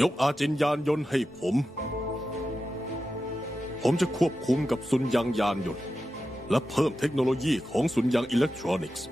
ยกอาจินยานยนต์ให้ผม ผมจะควบคุมกับสุนยังยานยนต์ และเพิ่มเทคโนโลยีของสุนยังอิเล็กทรอนิกส์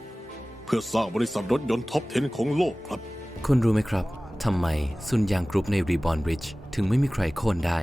เพื่อสร้างบริษัทรถยนต์ท็อป 10 ของโลกครับ คุณรู้ไหมครับทำไมซุนยางกรุ๊ปในรีบอนบริดจ์ถึงไม่มีใครโค่นได้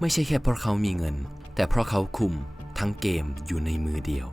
ไม่ใช่แค่เพราะเขามีเงิน แต่เพราะเขาคุมทั้งเกมอยู่ในมือเดียว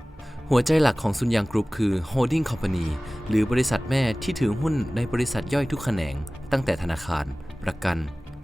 หัวใจหลักของซุนยางกรุ๊ปคือ Holding Company หรือบริษัทแม่ที่ถือหุ้นในบริษัทย่อยทุกแขนง ตั้งแต่ธนาคาร ประกัน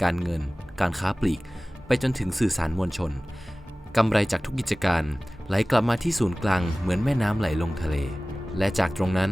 การเงิน การค้าปลีก ไปจนถึงสื่อสารมวลชนกำไรจากทุกกิจการไหลกลับมาที่ศูนย์กลางเหมือนแม่น้ำไหลลงทะเล และจากตรงนั้น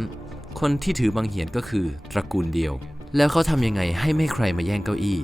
คนที่ถือบางเหียนก็คือตระกูลเดียว แล้วเขาทำยังไงให้ไม่ใครมาแย่งเก้าอี้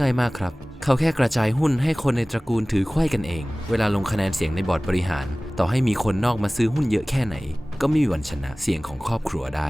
ง่ายมากครับ เขาแค่กระจายหุ้นให้คนในตระกูลถือไขว้กันเอง เวลาลงคะแนนเสียงในบอร์ดบริหาร ต่อให้มีคนนอกมาซื้อหุ้นเยอะแค่ไหน ก็ไม่มีวันชนะเสียงของครอบครัวได้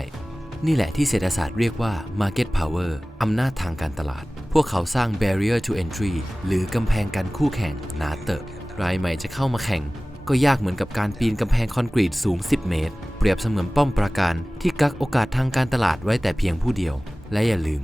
นี่แหละที่เศรษฐศาสตร์เรียกว่า market power อำนาจทางการตลาด พวกเขาสร้าง barrier to entry หรือกำแพงกันคู่แข่งหนาเตอะรายใหม่จะเข้ามาแข่ง ก็ยากเหมือนกับการปีนกำแพงคอนกรีตสูง 10 เมตร เปรียบเสมือนป้อมปราการที่กักโอกาสทางการตลาดไว้แต่เพียงผู้เดียว และอย่าลืม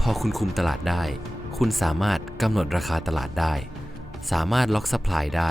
พอคุณคุมตลาดได้ คุณสามารถกำหนดราคาตลาดได้ สามารถล็อกสป라이ได้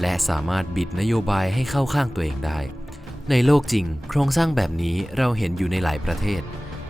และสามารถบิดนโยบายให้เข้าข้างตัวเองได้ ในโลกจริง โครงสร้างแบบนี้เราเห็นอยู่ในหลายประเทศ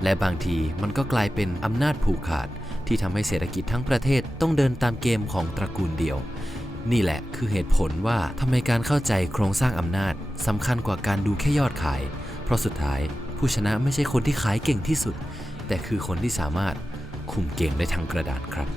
และบางทีมันก็กลายเป็นอำนาจผูกขาด ที่ทำให้เศรษฐกิจทั้งประเทศต้องเดินตามเกมของตระกูลเดียว นี่แหละคือเหตุผลว่าทำไมการเข้าใจโครงสร้างอำนาจสำคัญกว่าการดูแค่ยอดขาย เพราะสุดท้าย ผู้ชนะไม่ใช่คนที่ขายเก่งที่สุด แต่คือคนที่สามารถคุมเกมได้ทั้งกระดานครับ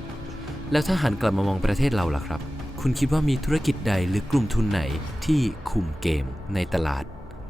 แล้วถ้าหันกลับมามองประเทศเราล่ะครับ คุณคิดว่ามีธุรกิจใดหรือกลุ่มทุนไหนที่คุมเกมในตลาด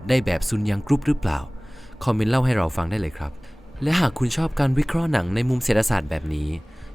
ได้แบบซุนยังกรุ๊ปหรือเปล่า คอมเมนต์เล่าให้เราฟังได้เลยครับ และหากคุณชอบการวิเคราะห์หนังในมุมเศรษฐศาสตร์แบบนี้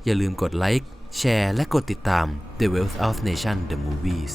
อย่าลืมกดไลค์แชร์และกดติดตาม The Wealth of Nation The Movies